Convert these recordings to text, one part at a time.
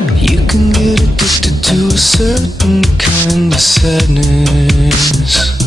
You can get addicted to a certain kind of sadness.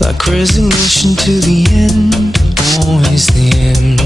Like resignation to the end, always the end.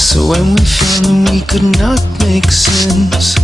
So when we found that we could not make sense,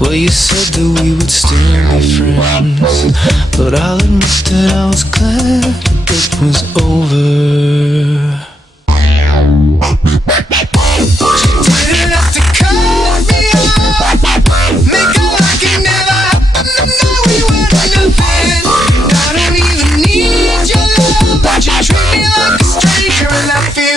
well, you said that we would still be friends. But I'll admit that I was glad it was over.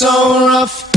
So rough.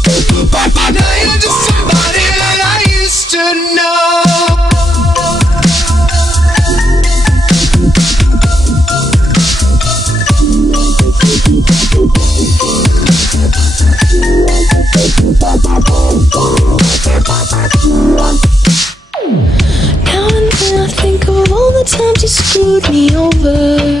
You screwed me over.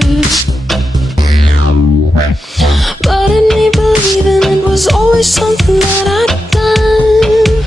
But in me believing it was always something that I'd done.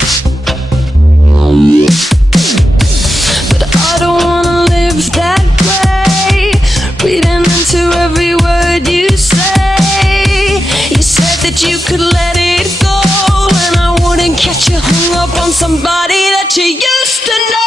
But I don't wanna live that way. Reading into every word you say. You said that you could let it go, and I wouldn't catch you hung up on somebody that you used to know.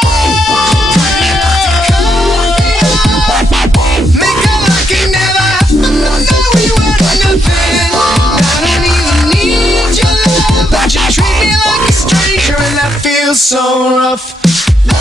That feels so rough. No,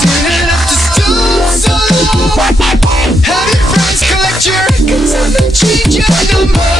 you didn't have to stoop so low. Have your friends collect your records and then change your number.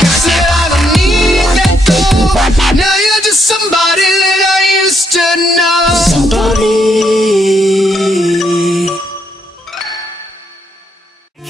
Guess that I don't need that though. Now you're just somebody that I used to know. Somebody.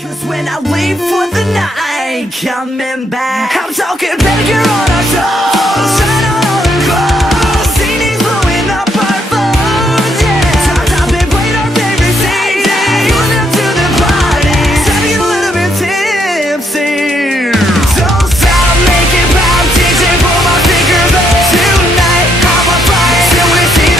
Cause when I leave for the night, coming back, I'm talking pedicure on our toes.